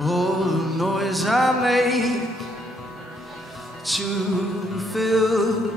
noise I make to fill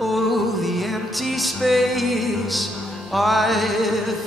all the empty space I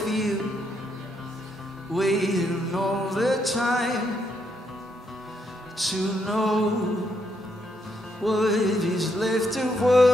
feel waiting all the time to know what is left of words.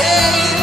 Take?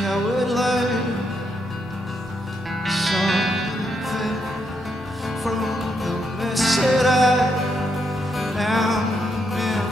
Would learn something from the mess that I am in,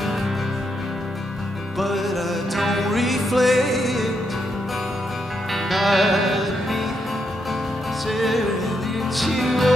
but I don't reflect. Not me tearing into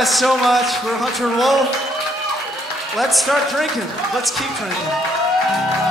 guys so much for Hunter Wolfe. Let's start drinking. Let's keep drinking.